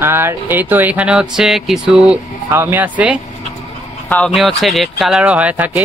আর এই তো এখানে হচ্ছে কিছু ফাউমি আছে। ফাউমি হচ্ছে রেড কালারও হয়ে থাকে।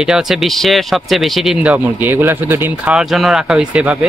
এটা হচ্ছে বিশ্বের সবচেয়ে বেশি ডিম দেওয়া মুরগি। এগুলা শুধু ডিম খাওয়ার জন্য রাখা হয়েছে এভাবে।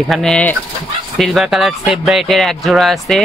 এখানে সিলভার কালার সেট ব্রাইটের এক জোড়া আছে।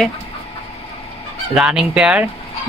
রানিং পেয়ার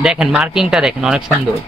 দেখেন মার্কিংটা দেখেন, অনেক সুন্দর।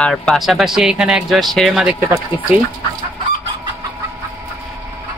আর পাশাপাশি এখানে এক জোড়া দেখতে পাচ্ছি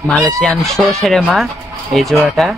মালয়েশিয়ান শো সেরেমা এই জোড়াটা।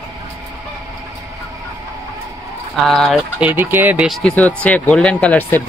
আর এদিকে বেশ কিছু হচ্ছে গোল্ডেন কালার সেট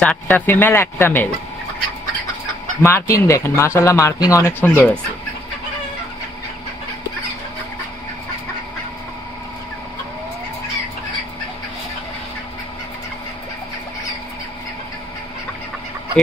চারটা ফিমেল, একটা মেল। মার্কিং দেখেন মাশাল্লাহ মার্কিং অনেক সুন্দর আছে।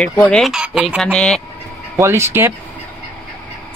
এরপরে এইখানে Polish cape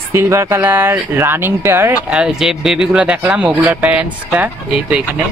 silver colour running pair যে বেবিগুলো দেখলাম, ওগুলোর প্যারেন্টসটা এই তো এখানে।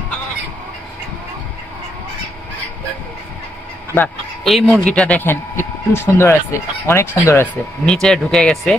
বাহ, এই মুরগিটা দেখেন, একটু সুন্দর আছে, অনেক সুন্দর আছে। নিচে ঢুকে গেছে,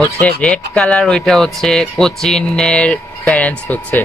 হচ্ছে রেড কালার ওইটা হচ্ছে কোচিনের প্যারেন্টস হচ্ছে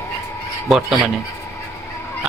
বর্তমানে।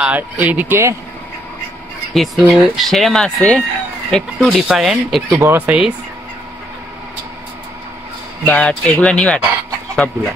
আর এইদিকে কিছু সেরেম আছে, একটু ডিফারেন্ট একটু বড় সাইজ বাট এগুলা নিউ অ্যাডাল্ট সবগুলা।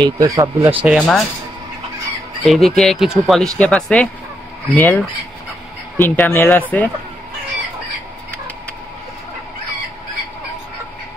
এই তো সবগুলো সেরেমা এইদিকে কিছু পলিশ কেপ আছে মেল তিনটা মেল আছে।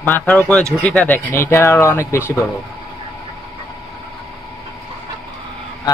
মাথার উপরে ঝুঁকিটা দেখেন এইটা আরও অনেক বেশি বড়।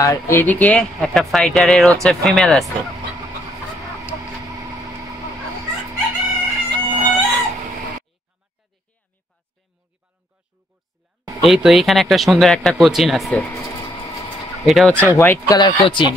আর এইদিকে একটা ফাইটারের হচ্ছে ফিমেল আছে। এই তো এইখানে একটা সুন্দর একটা কোচিন আছে। এটা হচ্ছে হোয়াইট কালার কোচিন।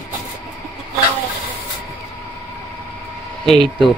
এই তো,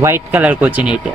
হোয়াইট কালার কোচিন এইটা।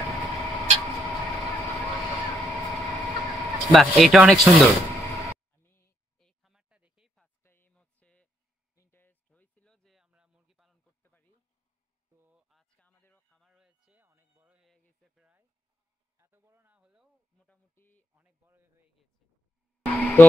বাহ এটা অনেক সুন্দর। তো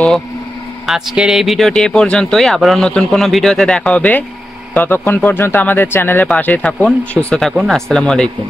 আজকের এই ভিডিওটি এ পর্যন্তই। আবারও নতুন কোনো ভিডিওতে দেখা হবে। ততক্ষণ পর্যন্ত আমাদের চ্যানেলে পাশেই থাকুন, সুস্থ থাকুন। আসসালামু আলাইকুম।